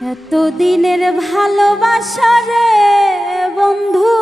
এতদিনের ভালোবাসা রে বন্ধু।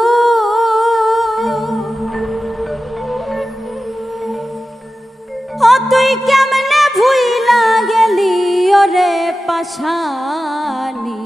ও তুই কেমনে ভুইলা গেলি ওরে পাশানি?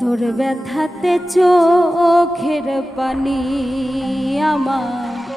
তোর ব্যথাতে চোখের পানি আমার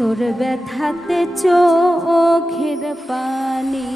তোর ব্যথাতে চোখের পানি।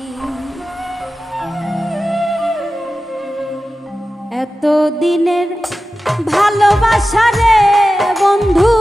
এত দিনের ভালোবাসা রে বন্ধু,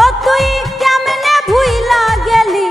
ও তুই কেমনে ভুইলা গেলি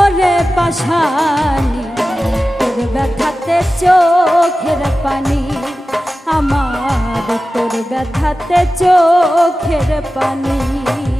ওরে পাশানি? তোর ব্যথাতে চোখের পানি। ব্যথাতে চোখের পানি।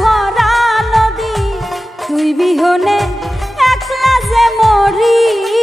ভরা নদী তুই বিহনে একলা যে মরি।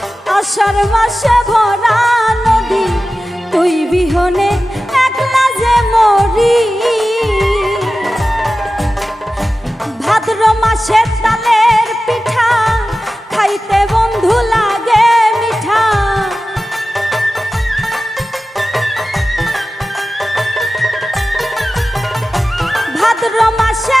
ভাদ্র মাসে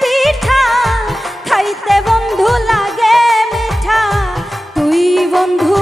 পিঠা। খাইতে বন্ধু লাগে মিঠা। তুই বন্ধু,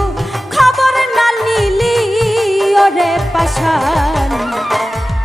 খবর না নিলি ওরে পাশান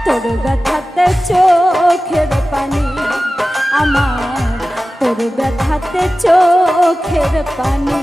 তোর ব্যথাতে চোখের পানি, আমার তোর ব্যথাতে চোখের পানি।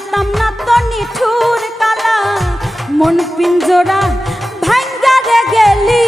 জানতাম না তো নিঠুর কালা। মন পিঞ্জরা ভাঙ্গারে গেলি,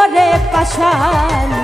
ওরে পাশালি।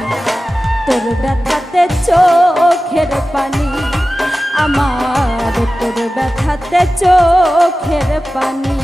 তোর ব্যথাতে চোখের পানি, আমার তোর ব্যথাতে চোখের পানি।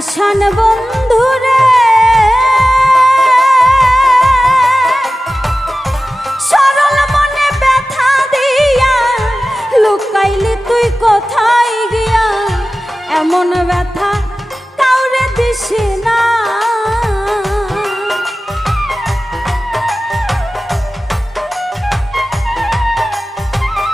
পাষাণ বন্ধুরে।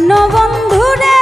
প্রাণবন্ধুরে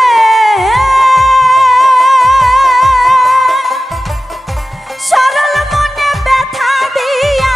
সরল মনে ব্যথা দিয়া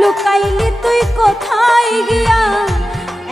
লুকাইলি তুই কোথায় গিয়া?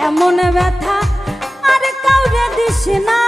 এমন ব্যথা আর কাউরে দিস না।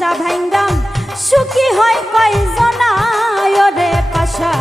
বাসা ভাঙ্গাম, সুখী হয় কয়জনায় রে পাশা,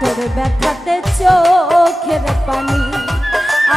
তোর ব্যথাতে চোখের পানি,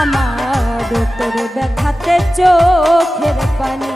আমার তোর ব্যথাতে চোখের পানি।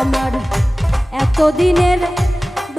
আমার এতদিনের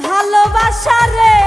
ভালোবাসা রে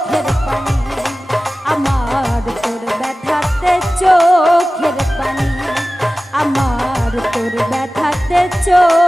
চোখের পানি। আমার তোর ব্যথাতে আমার ব্যথাতে চোখের